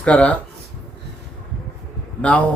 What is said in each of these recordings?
ನಮಸ್ಕಾರ. ನಾವು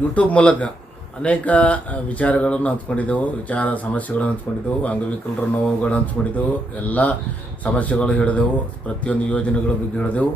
ಯೂಟ್ಯೂಬ್ ಮೂಲಕ ಅನೇಕ ವಿಚಾರಗಳನ್ನು ಹಂಚ್ಕೊಂಡಿದ್ದೆವು, ವಿಚಾರ ಸಮಸ್ಯೆಗಳನ್ನು ಹಂಚ್ಕೊಂಡಿದ್ದೆವು, ಅಂಗವಿಕಲರ ನೋವುಗಳನ್ನು ಹಂಚ್ಕೊಂಡಿದ್ದೆವು, ಎಲ್ಲ ಸಮಸ್ಯೆಗಳು ಹೇಳಿದೆವು ಪ್ರತಿಯೊಂದು ಯೋಜನೆಗಳ ಬಗ್ಗೆ ಹೇಳಿದೆವು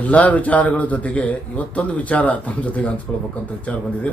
ಎಲ್ಲ ವಿಚಾರಗಳ ಜೊತೆಗೆ ಇವತ್ತೊಂದು ವಿಚಾರ ತಮ್ಮ ಜೊತೆಗೆ ಹಂಚ್ಕೊಳ್ಬೇಕಂತ ವಿಚಾರ ಬಂದಿದೆ.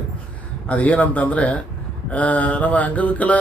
ಅದು ಏನಂತಂದರೆ ನಮ್ಮ ಅಂಗವಿಕಲ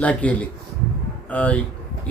ಇಲಾಖೆಯಲ್ಲಿ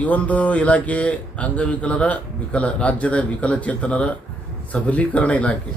ಈ ಒಂದು ಇಲಾಖೆ ಅಂಗವಿಕಲರ ವಿಕಲ, ರಾಜ್ಯದ ವಿಕಲಚೇತನರ ಸಬಲೀಕರಣ ಇಲಾಖೆ,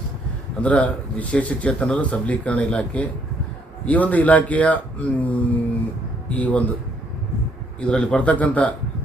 ಅಂದ್ರೆ ವಿಶೇಷ ಚೇತನರ ಸಬಲೀಕರಣ ಇಲಾಖೆ. ಈ ಒಂದು ಇಲಾಖೆಯ ಈ ಒಂದು ಇದರಲ್ಲಿ ಬರ್ತಕ್ಕಂಥ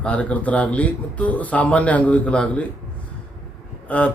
ಕಾರ್ಯಕರ್ತರಾಗಲಿ ಮತ್ತು ಸಾಮಾನ್ಯ ಅಂಗವಿಕಲಾಗಲಿ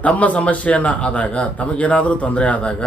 ತಮ್ಮ ಸಮಸ್ಯೆಯನ್ನು ಆದಾಗ, ತಮಗೇನಾದರೂ ತೊಂದರೆ ಆದಾಗ,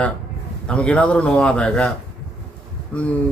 ತಮಗೇನಾದರೂ ನೋವಾದಾಗ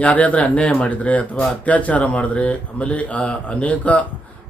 ಯಾರ್ಯಾದ್ರೆ ಅನ್ಯಾಯ ಮಾಡಿದರೆ ಅಥವಾ ಅತ್ಯಾಚಾರ ಮಾಡಿದ್ರೆ, ಆಮೇಲೆ ಅನೇಕ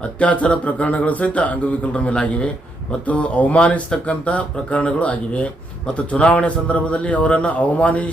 ಅತ್ಯಾಚಾರ ಪ್ರಕರಣಗಳು ಸಹಿತ ಅಂಗವಿಕಲರ ಮೇಲೆ ಆಗಿವೆ ಮತ್ತು ಅವಮಾನಿಸ್ತಕ್ಕಂಥ ಪ್ರಕರಣಗಳು ಆಗಿವೆ. ಮತ್ತು ಚುನಾವಣೆ ಸಂದರ್ಭದಲ್ಲಿ ಅವರನ್ನು ಅವಮಾನಿ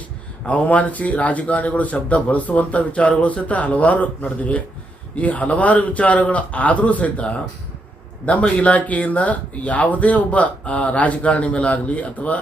ಅವಮಾನಿಸಿ ರಾಜಕಾರಣಿಗಳು ಶಬ್ದ ಬಳಸುವಂಥ ವಿಚಾರಗಳು ಸಹಿತ ಹಲವಾರು ನಡೆದಿವೆ. ಈ ಹಲವಾರು ವಿಚಾರಗಳು ಆದರೂ ಸಹಿತ ನಮ್ಮ ಇಲಾಖೆಯಿಂದ ಯಾವುದೇ ಒಬ್ಬ ರಾಜಕಾರಣಿ ಮೇಲಾಗಲಿ ಅಥವಾ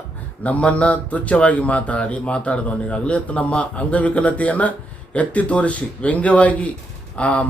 ನಮ್ಮನ್ನು ತುಚ್ಛವಾಗಿ ಮಾತಾಡಿ, ಮಾತಾಡಿದವನಿಗಾಗಲಿ ಅಥವಾ ನಮ್ಮ ಅಂಗವಿಕಲತೆಯನ್ನು ಎತ್ತಿ ತೋರಿಸಿ, ವ್ಯಂಗ್ಯವಾಗಿ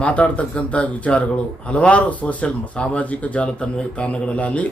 ಮಾತಾಡ್ತಕ್ಕಂಥ ವಿಚಾರಗಳು ಹಲವಾರು ಸೋಷಿಯಲ್ ಸಾಮಾಜಿಕ ಜಾಲತಾಣ ತಾಣಗಳಲ್ಲಾಗಲಿ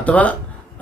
ಅಥವಾ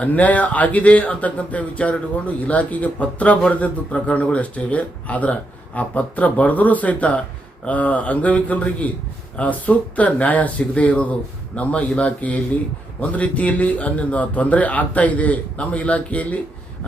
ಅನ್ಯಾಯ ಆಗಿದೆ ಅಂತಕ್ಕಂಥ ವಿಚಾರ ಇಟ್ಕೊಂಡು ಇಲಾಖೆಗೆ ಪತ್ರ ಬರೆದಿದ್ದು ಪ್ರಕರಣಗಳು ಎಷ್ಟೇ ಇವೆ. ಆದರೆ ಆ ಪತ್ರ ಬರೆದರೂ ಸಹಿತ ಅಂಗವಿಕಲರಿಗೆ ಸೂಕ್ತ ನ್ಯಾಯ ಸಿಗದೇ ಇರೋದು ನಮ್ಮ ಇಲಾಖೆಯಲ್ಲಿ. ಒಂದು ರೀತಿಯಲ್ಲಿ ಅನ್ನ ತೊಂದರೆ ಆಗ್ತಾ ಇದೆ ನಮ್ಮ ಇಲಾಖೆಯಲ್ಲಿ.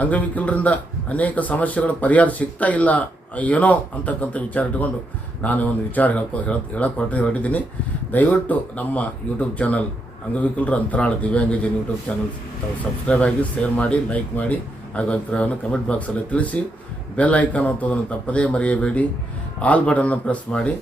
ಅಂಗವಿಕಲರಿಂದ ಅನೇಕ ಸಮಸ್ಯೆಗಳ ಪರಿಹಾರ ಸಿಗ್ತಾ ಇಲ್ಲ. ಏನೋ ಅಂತಕ್ಕಂಥ ವಿಚಾರ ಇಟ್ಕೊಂಡು ನಾನು ಒಂದು ವಿಚಾರ ಹೇಳ್ಕೊ ಹೇಳ ಹೇಳಕ್ಕೆ ಹೊರಟು ಹೊರಟಿದ್ದೀನಿ. ದಯವಿಟ್ಟು ನಮ್ಮ ಯೂಟ್ಯೂಬ್ ಚಾನಲ್ ಅಂಗವಿಕಲರ ಅಂತರಾಳ ದಿವ್ಯಾಂಗಜನ್ ಯೂಟ್ಯೂಬ್ ಚಾನಲ್ ತಾವು ಸಬ್ಸ್ಕ್ರೈಬ್ ಆಗಿ ಶೇರ್ ಮಾಡಿ ಲೈಕ್ ಮಾಡಿ, ಹಾಗೂ ಅಭಿಪ್ರಾಯವನ್ನು ಕಮೆಂಟ್ ಬಾಕ್ಸಲ್ಲಿ ತಿಳಿಸಿ. ಬೆಲ್ ಐಕಾನ್ ಅಂತದನ್ನು ತಪ್ಪದೇ ಮರೆಯಬೇಡಿ. ಆಲ್ ಬಟನ್ನ ಪ್ರೆಸ್ ಮಾಡಿ.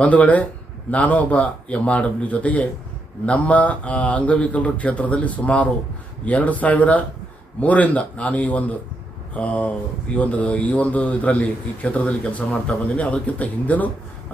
ಬಂಧುಗಳೇ, ನಾನು ಒಬ್ಬ ಎಂ ಆರ್ ಡಬ್ಲ್ಯೂ ಜೊತೆಗೆ ನಮ್ಮ ಅಂಗವಿಕಲರ ಕ್ಷೇತ್ರದಲ್ಲಿ ಸುಮಾರು ಎರಡು ಸಾವಿರ ಮೂರರಿಂದ ನಾನು ಈ ಒಂದು ಈ ಒಂದು ಈ ಒಂದು ಇದರಲ್ಲಿ, ಈ ಕ್ಷೇತ್ರದಲ್ಲಿ ಕೆಲಸ ಮಾಡ್ತಾ ಬಂದೀನಿ. ಅದಕ್ಕಿಂತ ಹಿಂದೆನೂ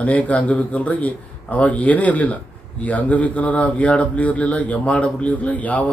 ಅನೇಕ ಅಂಗವಿಕಲರಿಗೆ ಅವಾಗ ಏನೇ ಇರಲಿಲ್ಲ. ಈ ಅಂಗವಿಕಲರ ವಿ ಆರ್ ಡಬ್ಲ್ಯೂ ಇರಲಿಲ್ಲ, ಎಂ ಆರ್ ಡಬ್ಲ್ಯೂ ಇರಲಿಲ್ಲ, ಯಾವ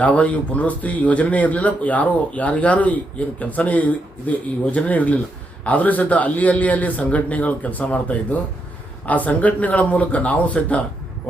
ಯಾವ ಈ ಪುನರ್ವಸತಿ ಯೋಜನೆ ಇರಲಿಲ್ಲ. ಯಾರು, ಯಾರಿಗಾರು ಏನು ಕೆಲಸನೇ ಇದೆ, ಈ ಯೋಜನೆ ಇರಲಿಲ್ಲ. ಆದರೂ ಸಹಿತ ಅಲ್ಲಿ ಅಲ್ಲಿ ಅಲ್ಲಿ ಸಂಘಟನೆಗಳು ಕೆಲಸ ಮಾಡ್ತಾಯಿದ್ದು ಆ ಸಂಘಟನೆಗಳ ಮೂಲಕ ನಾವು ಸಹಿತ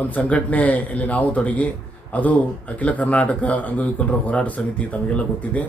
ಒಂದು ಸಂಘಟನೆಯಲ್ಲಿ ನಾವು ತೊಡಗಿ ಅದು ಅಖಿಲ ಕರ್ನಾಟಕ ಅಂಗವಿಕಲರ ಹೋರಾಟ ಸಮಿತಿ ತಮಗೆಲ್ಲ ಗೊತ್ತಿದೆ.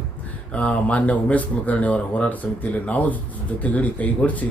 ಮಾನ್ಯ ಉಮೇಶ್ ಕುಲಕರ್ಣಿ ಅವರ ಹೋರಾಟ ಸಮಿತಿಯಲ್ಲಿ ನಾವು ಜೊತೆಗೂಡಿ ಕೈಗೊಡಿಸಿ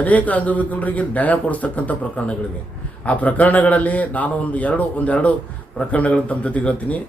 ಅನೇಕ ಅಂಗವಿಕಲರಿಗೆ ನ್ಯಾಯ ಕೊಡಿಸ್ತಕ್ಕಂಥ ಪ್ರಕರಣಗಳಿವೆ. ಆ ಪ್ರಕರಣಗಳಲ್ಲಿ ನಾನು ಒಂದು ಎರಡು, ಒಂದೆರಡು ಪ್ರಕರಣಗಳನ್ನು ತಮ್ಮ ಜೊತೆಗೆ ಹೇಳ್ತೀನಿ.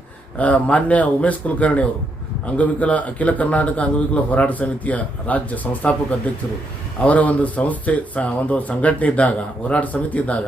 ಮಾನ್ಯ ಉಮೇಶ್ ಕುಲಕರ್ಣಿ ಅವರು ಅಂಗವಿಕಲ, ಅಖಿಲ ಕರ್ನಾಟಕ ಅಂಗವಿಕಲ ಹೋರಾಟ ಸಮಿತಿಯ ರಾಜ್ಯ ಸಂಸ್ಥಾಪಕ ಅಧ್ಯಕ್ಷರು ಅವರ ಒಂದು ಸಂಸ್ಥೆ ಒಂದು ಸಂಘಟನೆ ಇದ್ದಾಗ, ಹೋರಾಟ ಸಮಿತಿ ಇದ್ದಾಗ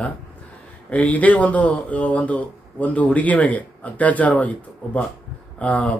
ಇದೇ ಒಂದು ಒಂದು ಒಂದು ಹುಡುಗಿ ಮೇಲೆ ಅತ್ಯಾಚಾರವಾಗಿತ್ತು. ಒಬ್ಬ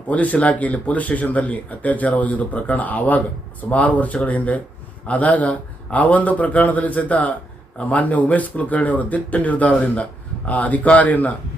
ಪೊಲೀಸ್ ಇಲಾಖೆಯಲ್ಲಿ, ಪೊಲೀಸ್ ಸ್ಟೇಷನ್ದಲ್ಲಿ ಅತ್ಯಾಚಾರವಾಗಿರೋ ಪ್ರಕರಣ ಆವಾಗ, ಸುಮಾರು ವರ್ಷಗಳ ಹಿಂದೆ. ಆದಾಗ ಆ ಒಂದು ಪ್ರಕರಣದಲ್ಲಿ ಸಹಿತ ಮಾನ್ಯ ಉಮೇಶ್ ಕುಲಕರ್ಣಿ ಅವರ ದಿಟ್ಟ ನಿರ್ಧಾರದಿಂದ, ಆ, ಅಧಿಕಾರಿಯನ್ನು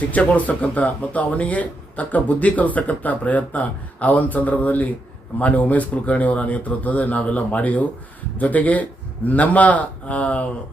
ಶಿಕ್ಷೆ ಕೊಡಿಸ್ತಕ್ಕಂಥ ಮತ್ತು ಅವನಿಗೆ ತಕ್ಕ ಬುದ್ಧಿ ಕಲಿಸ್ತಕ್ಕಂಥ ಪ್ರಯತ್ನ ಆ ಒಂದು ಸಂದರ್ಭದಲ್ಲಿ ಮಾನ್ಯ ಉಮೇಶ್ ಕುಲಕರ್ಣಿ ಅವರ ನೇತೃತ್ವದಲ್ಲಿ ನಾವೆಲ್ಲ ಮಾಡಿದೆವು. ಜೊತೆಗೆ ನಮ್ಮ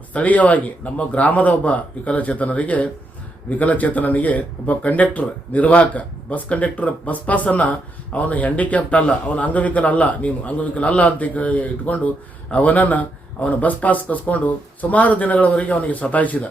ಸ್ಥಳೀಯವಾಗಿ ನಮ್ಮ ಗ್ರಾಮದ ಒಬ್ಬ ವಿಕಲಚೇತನರಿಗೆ, ವಿಕಲಚೇತನನಿಗೆ ಒಬ್ಬ ಕಂಡಕ್ಟರ್ ನಿರ್ವಾಹಕ ಬಸ್ ಕಂಡಕ್ಟರ್ ಬಸ್ ಪಾಸನ್ನು ಅವನು ಹ್ಯಾಂಡಿಕ್ಯಾಪ್ಟ್ ಅಲ್ಲ, ಅವನು ಅಂಗವಿಕಲ ಅಲ್ಲ, ನೀನು ಅಂಗವಿಕಲ ಅಲ್ಲ ಅಂತ ಇಟ್ಕ- ಇಟ್ಕೊಂಡು ಅವನನ್ನು ಅವನ ಬಸ್ ಪಾಸ್ ಕಸ್ಕೊಂಡು ಸುಮಾರು ದಿನಗಳವರೆಗೆ ಅವನಿಗೆ ಸತಾಯಿಸಿದ.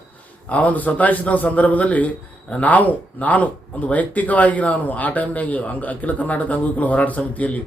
ಆ ಒಂದು ಸತಾಯಿಸಿದ ಸಂದರ್ಭದಲ್ಲಿ ನಾವು, ನಾನು, ಒಂದು ವೈಯಕ್ತಿಕವಾಗಿ ನಾನು ಆ ಟೈಮ್ನಾಗೆ ಅಂಗ, ಅಖಿಲ ಕರ್ನಾಟಕ ಅಂಗವಿಕಲ ಹೋರಾಟ ಸಮಿತಿಯಲ್ಲಿ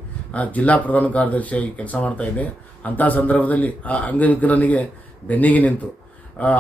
ಜಿಲ್ಲಾ ಪ್ರಧಾನ ಕಾರ್ಯದರ್ಶಿಯಾಗಿ ಕೆಲಸ ಮಾಡ್ತಾ ಇದ್ದೆ. ಅಂಥ ಸಂದರ್ಭದಲ್ಲಿ ಆ ಅಂಗವಿಕಲನಿಗೆ ಬೆನ್ನಿಗೆ ನಿಂತು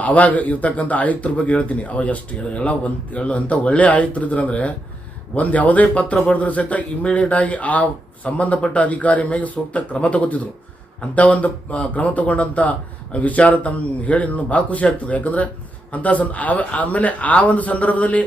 ಅವಾಗ ಇರ್ತಕ್ಕಂಥ ಆಯುಕ್ತರ ಬಗ್ಗೆ ಹೇಳ್ತೀನಿ. ಅವಾಗ ಎಷ್ಟು, ಎಲ್ಲ ಒಂದು ಅಂಥ ಒಳ್ಳೆಯ ಆಯುಕ್ತರು ಇದ್ರಂದರೆ ಒಂದು ಯಾವುದೇ ಪತ್ರ ಬರೆದ್ರೂ ಸಹಿತ ಇಮಿಡಿಯೇಟ್ ಆಗಿ ಆ ಸಂಬಂಧಪಟ್ಟ ಅಧಿಕಾರಿ ಮೇಲೆ ಸೂಕ್ತ ಕ್ರಮ ತಗೋತಿದ್ರು. ಅಂಥ ಒಂದು ಕ್ರಮ ತಗೊಂಡಂಥ ವಿಚಾರ ತಮ್ಮ ಹೇಳಿ ನನಗೆ ಭಾಳ ಖುಷಿ ಆಗ್ತದೆ. ಯಾಕಂದರೆ ಅಂಥ ಸಂದ ಆಮೇಲೆ ಆ ಒಂದು ಸಂದರ್ಭದಲ್ಲಿ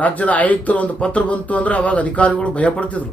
ರಾಜ್ಯದ ಆಯುಕ್ತರು ಒಂದು ಪತ್ರ ಬಂತು ಅಂದರೆ ಅವಾಗ ಅಧಿಕಾರಿಗಳು ಭಯಪಡ್ತಿದ್ರು.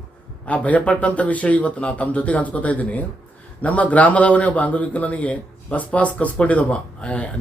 ಆ ಭಯಪಟ್ಟಂಥ ವಿಷಯ ಇವತ್ತು ನಾನು ತಮ್ಮ ಜೊತೆಗೆ ಹಂಚ್ಕೋತಾ ಇದ್ದೀನಿ. ನಮ್ಮ ಗ್ರಾಮದವನೇ ಒಬ್ಬ ಅಂಗವಿಕಲನಿಗೆ ಬಸ್ ಪಾಸ್ ಕಸ್ಕೊಂಡಿದ್ದೊಬ್ಬ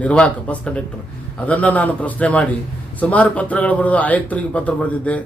ನಿರ್ವಾಹಕ, ಬಸ್ ಕಂಡಕ್ಟರ್. ಅದನ್ನು ನಾನು ಪ್ರಶ್ನೆ ಮಾಡಿ, ಸುಮಾರು ಪತ್ರಗಳು ಬರೆದು ಆಯುಕ್ತರಿಗೆ ಪತ್ರ ಬರೆದಿದ್ದೆ.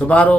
ಸುಮಾರು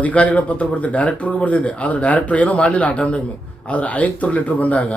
ಅಧಿಕಾರಿಗಳ ಪತ್ರ ಬರೆದಿದ್ದೆ, ಡೈರೆಕ್ಟರ್ಗೂ ಬರೆದಿದ್ದೆ. ಆದರೆ ಡೈರೆಕ್ಟರ್ ಏನೂ ಮಾಡಲಿಲ್ಲ ಆ ಟೈಮ್ನಾಗೂ ಆದರೆ ಆಯುಕ್ತರು ಲೆಟ್ರ್ ಬಂದಾಗ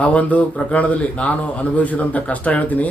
ಆ ಒಂದು ಪ್ರಕರಣದಲ್ಲಿ ನಾನು ಅನುಭವಿಸಿದಂಥ ಕಷ್ಟ ಹೇಳ್ತೀನಿ.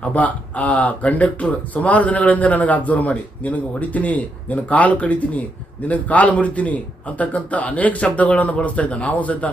ಒಬ್ಬ ಆ ಕಂಡಕ್ಟರ್ ಸುಮಾರು ದಿನಗಳಿಂದ ನನಗೆ ಅಬ್ಸರ್ವ್ ಮಾಡಿ. ನಿನಗೆ ಹೊಡಿತೀನಿ ನಿನ್ನ ಕಾಲು ಕಡಿತೀನಿ ನಿನಗೆ ಕಾಲು ಮುರಿತೀನಿ ಅಂತಕ್ಕಂಥ ಅನೇಕ ಶಬ್ದಗಳನ್ನು ಬಳಸ್ತಾ ಇದ್ದ. ನಾವು ಸಹಿತ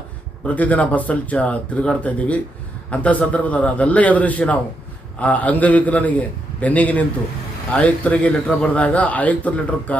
ಪ್ರತಿದಿನ ಬಸ್ಸಲ್ಲಿ ಚ ತಿರುಗಾಡ್ತಾ ಇದ್ದೀವಿ. ಅಂಥ ಸಂದರ್ಭದ ಅದೆಲ್ಲ ಎದುರಿಸಿ ನಾವು ಆ ಅಂಗವಿಕಲನಿಗೆ ಬೆನ್ನಿಗೆ ನಿಂತು ಆಯುಕ್ತರಿಗೆ ಲೆಟರ್ ಬರೆದಾಗ ಆಯುಕ್ತರ ಲೆಟರ್ ಕ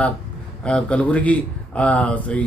ಆ, ಈ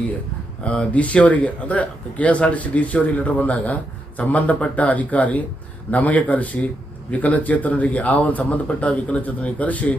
ಡಿ ಸಿ ಅವರಿಗೆ ಅಂದರೆ K S R T C D C ಅವರಿಗೆ ಲೆಟರ್ ಬಂದಾಗ ಸಂಬಂಧಪಟ್ಟ ಅಧಿಕಾರಿ ನಮಗೆ ಕರೆಸಿ ವಿಕಲಚೇತನರಿಗೆ, ಆ ಒಂದು ಸಂಬಂಧಪಟ್ಟ ವಿಕಲಚೇತನರಿಗೆ ಕರೆಸಿ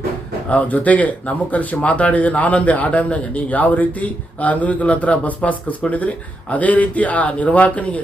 ಜೊತೆಗೆ ನಮಗೆ ಕರೆಸಿ ಮಾತಾಡಿದೆ ನಾನಂದೆ ಆ ಟೈಮ್ನಾಗ. ನೀವು ಯಾವ ರೀತಿ ಅಂಗವಿಕಲ ಹತ್ರ ಬಸ್ ಪಾಸ್ ಕಸ್ಕೊಂಡಿದ್ರಿ, ಅದೇ ರೀತಿ ಆ ನಿರ್ವಾಹಕನಿಗೆ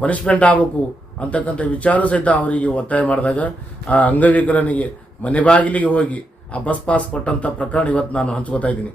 ಪನಿಷ್ಮೆಂಟ್ ಆಗಬೇಕು ಅಂತಕ್ಕಂಥ ವಿಚಾರ ಸಹಿತ ಅವರಿಗೆ ಒತ್ತಾಯ ಮಾಡಿದಾಗ, ಆ, ಅಂಗವಿಕಲನಿಗೆ ಮನೆ ಬಾಗಿಲಿಗೆ ಹೋಗಿ ಆ ಬಸ್ ಪಾಸ್ ಕೊಟ್ಟಂಥ ಪ್ರಕರಣ ಇವತ್ತು ನಾನು ಹಂಚ್ಕೋತಾ ಇದ್ದೀನಿ.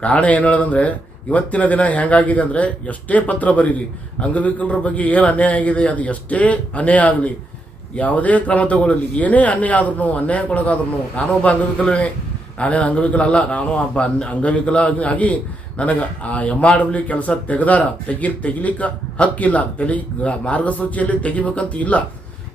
ಕಾರಣ ಏನು ಹೇಳೋದಂದ್ರೆ, ಇವತ್ತಿನ ದಿನ ಹೆಂಗಾಗಿದೆ ಅಂದರೆ ಎಷ್ಟೇ ಪತ್ರ ಬರೀರಿ, ಅಂಗವಿಕಲರ ಬಗ್ಗೆ ಏನು ಅನ್ಯಾಯ ಆಗಿದೆ, ಅದು ಎಷ್ಟೇ ಅನ್ಯಾಯ ಆಗಲಿ ಯಾವುದೇ ಕ್ರಮ ತಗೊಳ್ಳಲಿ ಏನೇ ಅನ್ಯಾಯ ಆದ್ರೂ ಅನ್ಯಾಯಕ್ಕೊಳಗಾದ್ರೂ ನಾನು ಒಬ್ಬ ಅಂಗವಿಕಲನೇ. ನಾನೇನು ಅಂಗವಿಕಲ ಅಲ್ಲ ನಾನು ಒಬ್ಬ ಅನ್ ಅಂಗವಿಕಲ ಆಗಿ- ನನಗೆ ಆ ಎಂ ಆರ್ ಡಬ್ಲ್ಯೂ ಕೆಲಸ ತೆಗೆದಾರ, ತೆಗಿ, ತೆಗಿಲಿಕ್ಕೆ ಹಕ್ಕಿಲ್ಲ. ತೆಲಿ, ಮಾರ್ಗಸೂಚಿಯಲ್ಲಿ ತೆಗಿಬೇಕಂತ ಇಲ್ಲ.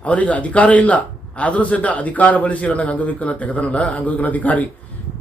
ಅವರಿಗೆ ಅಧಿಕಾರ ಇಲ್ಲ. ಆದರೂ ಸಹಿತ ಅಧಿಕಾರ ಬಳಸಿ ನನಗೆ ಅಂಗವಿಕಲ ತೆಗೆದನಲ್ಲ, ಅಂಗವಿಕಲ ಅಧಿಕಾರಿ,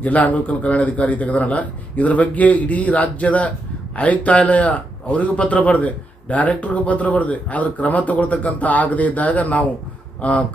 ಜಿಲ್ಲಾ ಅಂಗವಿಕಲ ಕಲ್ಯಾಣ ಅಧಿಕಾರಿ ತೆಗೆದನಲ್ಲ. ಇದ್ರ ಬಗ್ಗೆ ಇಡೀ ರಾಜ್ಯದ ಆಯುಕ್ತಾಲಯ ಅವರಿಗೂ ಪತ್ರ ಬರೆದೆ, ಡೈರೆಕ್ಟರ್ಗೂ ಪತ್ರ ಬರೆದೆ. ಆದ್ರೆ ಕ್ರಮ ತಗೊಳ್ತಕ್ಕಂಥ ಆಗದೇ ಇದ್ದಾಗ ನಾವು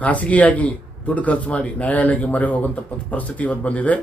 ಖಾಸಗಿಯಾಗಿ ದುಡ್ಡು ಖರ್ಚು ಮಾಡಿ ನ್ಯಾಯಾಲಯಕ್ಕೆ ಮೊರೆ ಹೋಗುವಂಥ ಪರಿಸ್ಥಿತಿ ಇವತ್ತು ಬಂದಿದೆ.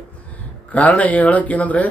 ಕಾರಣ ಹೇಳಕ್ಕೆ ಏನಂದರೆ,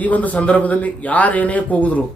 ಈ ಒಂದು ಸಂದರ್ಭದಲ್ಲಿ ಯಾರು ಏನೇ ಕೂಗಿದ್ರು,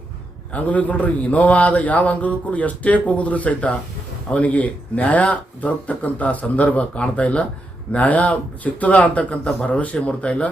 ಅಂಗವಿಕಲರು ಇನೋವಾದ ಯಾವ ಅಂಗವಿಕಲರು ಎಷ್ಟೇ ಕೂಗಿದ್ರು ಸಹಿತ ಅವನಿಗೆ ನ್ಯಾಯ ದೊರಕತಕ್ಕಂಥ ಸಂದರ್ಭ ಕಾಣ್ತಾ ಇಲ್ಲ. ನ್ಯಾಯ ಸಿಗ್ತದ ಅಂತಕ್ಕಂಥ ಭರವಸೆ ಮೂಡ್ತಾ ಇಲ್ಲ.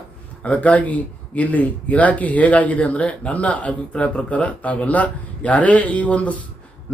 ಅದಕ್ಕಾಗಿ ಇಲ್ಲಿ ಇಲಾಖೆ ಹೇಗಾಗಿದೆ ಅಂದರೆ, ನನ್ನ ಅಭಿಪ್ರಾಯ ಪ್ರಕಾರ ತಾವೆಲ್ಲ ಯಾರೇ ಈ ಒಂದು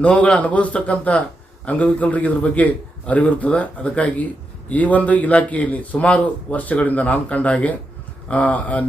ನೋವುಗಳ ಅನುಭವಿಸ್ತಕ್ಕಂಥ ಅಂಗವಿಕಲರಿಗೆ ಇದ್ರ ಬಗ್ಗೆ ಅರಿವಿರ್ತದೆ ಅದಕ್ಕಾಗಿ ಈ ಒಂದು ಇಲಾಖೆಯಲ್ಲಿ ಸುಮಾರು ವರ್ಷಗಳಿಂದ ನಾನು ಕಂಡ ಹಾಗೆ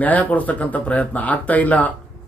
ನ್ಯಾಯ ಕೊಡಿಸ್ತಕ್ಕಂಥ ಪ್ರಯತ್ನ ಆಗ್ತಾ ಇಲ್ಲ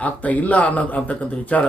ಆಗ್ತಾ ಇಲ್ಲ ಅನ್ನೋ, ಅಂತಕ್ಕಂಥ ವಿಚಾರ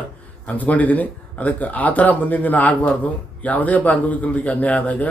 ಹಂಚ್ಕೊಂಡಿದ್ದೀನಿ. ಅದಕ್ಕೆ ಆ ಥರ ಮುಂದಿನ ದಿನ ಆಗಬಾರ್ದು. ಯಾವುದೇ ಅಂಗವಿಕಲರಿಗೆ ಅನ್ಯಾಯ ಆದಾಗ,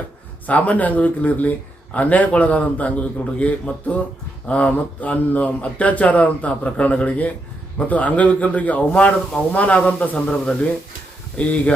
ಸಾಮಾನ್ಯ ಅಂಗವಿಕಲರಿರಲಿ, ಅನ್ಯಾಯಕ್ಕೊಳಗಾದಂಥ ಅಂಗವಿಕಲರಿಗೆ ಮತ್ತು ಮತ್ತು ಅನ್ ಅತ್ಯಾಚಾರ ಆದಂಥ ಪ್ರಕರಣಗಳಿಗೆ ಮತ್ತು ಅಂಗವಿಕಲರಿಗೆ ಅವಮಾನ ಅವಮಾನ ಆದಂಥ ಸಂದರ್ಭದಲ್ಲಿ ಈಗ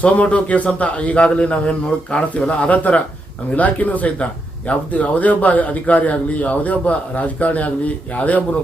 ಸೋಮೋಟೋ ಕೇಸ್ ಅಂತ ಈಗಾಗಲೇ ನಾವೇನು ನೋಡಿ ಕಾಣ್ತೀವಲ್ಲ ಅದೇ ಥರ ನಮ್ಮ ಇಲಾಖೆನೂ ಸಹಿತ ಯಾವ್ದು, ಯಾವುದೇ ಒಬ್ಬ ಅಧಿಕಾರಿ ಆಗಲಿ, ಯಾವುದೇ ಒಬ್ಬ ರಾಜಕಾರಣಿ ಆಗಲಿ, ಯಾವುದೇ ಒಬ್ಬರು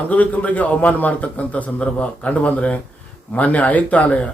ಅಂಗವಿಕಲರಿಗೆ ಅವಮಾನ ಮಾಡತಕ್ಕಂಥ ಸಂದರ್ಭ ಕಂಡು ಬಂದರೆ ಮಾನ್ಯ ಆಯುಕ್ತಾಲಯ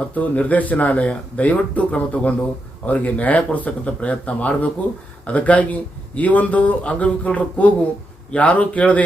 ಮತ್ತು ನಿರ್ದೇಶನಾಲಯ ದಯವಿಟ್ಟು ಕ್ರಮ ತಗೊಂಡು ಅವರಿಗೆ ನ್ಯಾಯ ಕೊಡಿಸ್ತಕ್ಕಂಥ ಪ್ರಯತ್ನ ಮಾಡಬೇಕು. ಅದಕ್ಕಾಗಿ ಈ ಒಂದು ಅಂಗವಿಕಲರ ಕೂಗು ಯಾರೂ ಕೇಳದೆ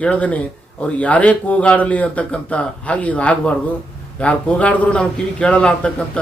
ಕೇಳದೇ ಅವ್ರು ಯಾರೇ ಕೂಗಾಡಲಿ ಅಂತಕ್ಕಂಥ ಹಾಗೆ ಇದು ಆಗಬಾರ್ದು. ಯಾರು ಕೂಗಾಡಿದ್ರು ನಮ್ಮ ಕಿವಿ ಕೇಳಲ್ಲ ಅಂತಕ್ಕಂಥ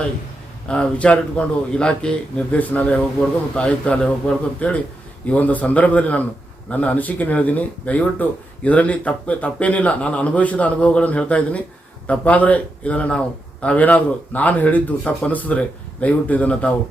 ವಿಚಾರ ಇಟ್ಕೊಂಡು ಇಲಾಖೆ ನಿರ್ದೇಶನಾಲಯ ಹೋಗಬಾರ್ದು ಮತ್ತು ಆಯುಕ್ತಾಲಯ ಹೋಗಬಾರ್ದು ಅಂತೇಳಿ ಈ ಒಂದು ಸಂದರ್ಭದಲ್ಲಿ ನಾನು ನನ್ನ ಅನಿಸಿಕೆ ಹೇಳಿದ್ದೀನಿ. ದಯವಿಟ್ಟು ಇದರಲ್ಲಿ ತಪ್ಪೇ, ತಪ್ಪೇನಿಲ್ಲ. ನಾನು ಅನುಭವಿಸಿದ ಅನುಭವಗಳನ್ನು ಹೇಳ್ತಾ ಇದ್ದೀನಿ. ತಪ್ಪಾದರೆ ಇದನ್ನು ನಾವು ತಾವೇನಾದರೂ ನಾನು ಹೇಳಿದ್ದು ತಪ್ಪು ಅನಿಸಿದ್ರೆ ದಯವಿಟ್ಟು ಇದನ್ನು ತಾವು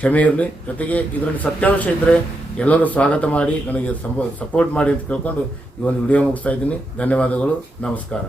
ಕ್ಷಮೆ ಇರಲಿ. ಜೊತೆಗೆ ಇದರಲ್ಲಿ ಸತ್ಯಾಂಶ ಇದ್ದರೆ ಎಲ್ಲರೂ ಸ್ವಾಗತ ಮಾಡಿ, ನನಗೆ ಸಪೋರ್ಟ್ ಮಾಡಿ ಅಂತ ಕೇಳ್ಕೊಂಡು ಈ ಒಂದು ವಿಡಿಯೋ ಮುಗಿಸ್ತಾ ಇದ್ದೀನಿ. ಧನ್ಯವಾದಗಳು. ನಮಸ್ಕಾರ.